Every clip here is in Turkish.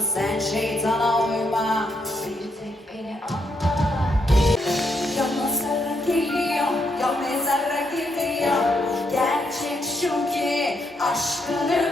sen şeytana uyma. Bir tek beni anla. Ya Gerçek şu ki aşkın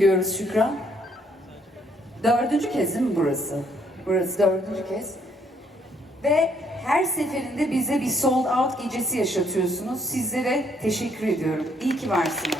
geliyoruz Şükran? Dördüncü kez değil mi burası? Burası dördüncü kez. Ve her seferinde bize bir sold out gecesi yaşatıyorsunuz. Sizlere teşekkür ediyorum. İyi ki varsınız.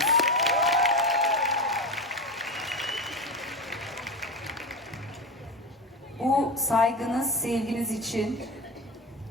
Bu saygınız, sevginiz için,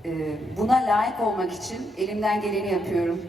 e, buna layık olmak için elimden geleni yapıyorum.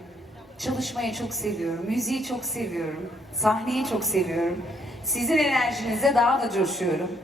Çalışmayı çok seviyorum, müziği çok seviyorum, sahneyi çok seviyorum. Sizin enerjinize daha da coşuyorum.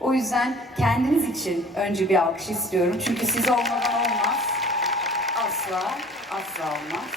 O yüzden kendiniz için önce bir alkış istiyorum. Çünkü siz olmadan olmaz. Asla, asla olmaz.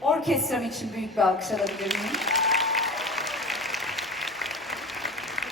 Orkestram için büyük bir alkış alabilir miyim?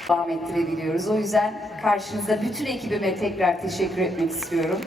devam ettirebiliyoruz. O yüzden karşınızda bütün ekibime tekrar teşekkür etmek istiyorum.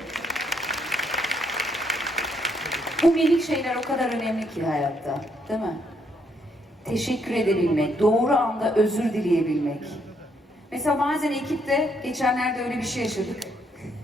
Bu minik şeyler o kadar önemli ki hayatta, değil mi? Teşekkür edebilmek, doğru anda özür dileyebilmek. Mesela bazen ekipte, geçenlerde öyle bir şey yaşadık.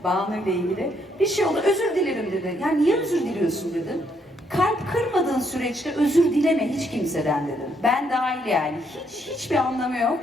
Banu ile ilgili. Bir şey oldu, özür dilerim dedi. Ya niye özür diliyorsun dedim. Kalp kırmadığın süreçte özür dileme hiç kimseden dedim. Ben dahil yani. Hiç, hiçbir anlamı yok.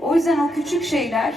O yüzden o küçük şeyler,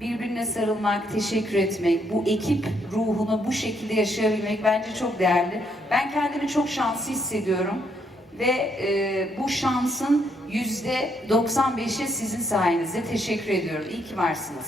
birbirine sarılmak, teşekkür etmek, bu ekip ruhunu bu şekilde yaşayabilmek bence çok değerli. Ben kendimi çok şanslı hissediyorum. Ve e, bu şansın yüzde 95'i sizin sayenizde. Teşekkür ediyorum. İyi ki varsınız.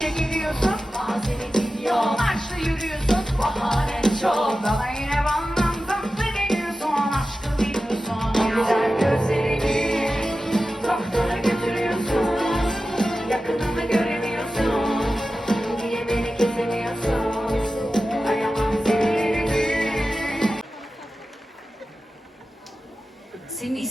geliyorsun Bazen gidiyor Marşla yürüyorsun Bahanen çok Bana yine bandan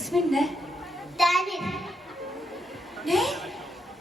ismin ne? Derdin. Ne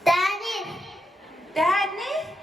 Dernek. Dernek.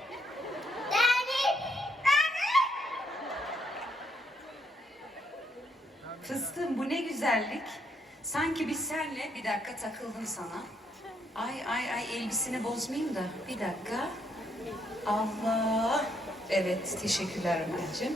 Fıstığım bu ne güzellik. Sanki biz senle bir dakika takıldım sana. Ay ay ay elbisini bozmayayım da bir dakika. Allah. Evet teşekkürler Ömerciğim.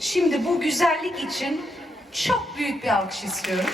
Şimdi bu güzellik için çok büyük bir alkış istiyorum.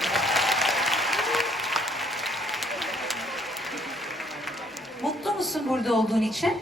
Musun burada olduğun için?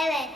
Evet.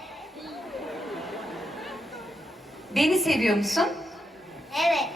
Beni seviyor musun? Evet.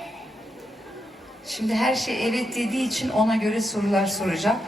Şimdi her şey evet dediği için ona göre sorular soracağım.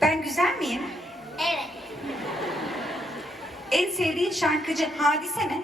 Ben güzel miyim? Evet. En sevdiğin şarkıcı Hadise mi?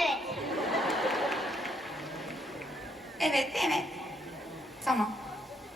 Evet. Evet, evet. Tamam.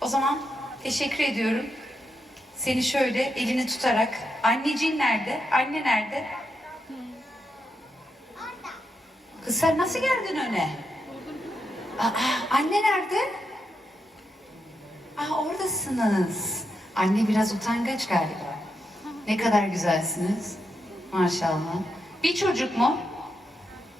O zaman teşekkür ediyorum. Seni şöyle elini tutarak, anneciğin nerede? Anne nerede? Kız sen nasıl geldin öne? Aa, anne nerede? Aa, oradasınız. Anne biraz utangaç galiba. Ne kadar güzelsiniz. Maşallah. Bir çocuk mu?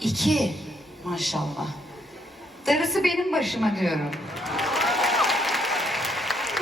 İki. Maşallah. Darısı benim başıma diyorum.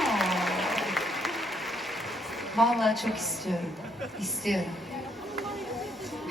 Aa. Vallahi çok istiyorum. İstiyorum.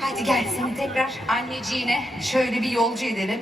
Hadi gel seni tekrar anneciğine şöyle bir yolcu edelim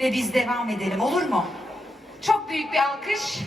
ve biz devam edelim olur mu? Çok büyük bir alkış.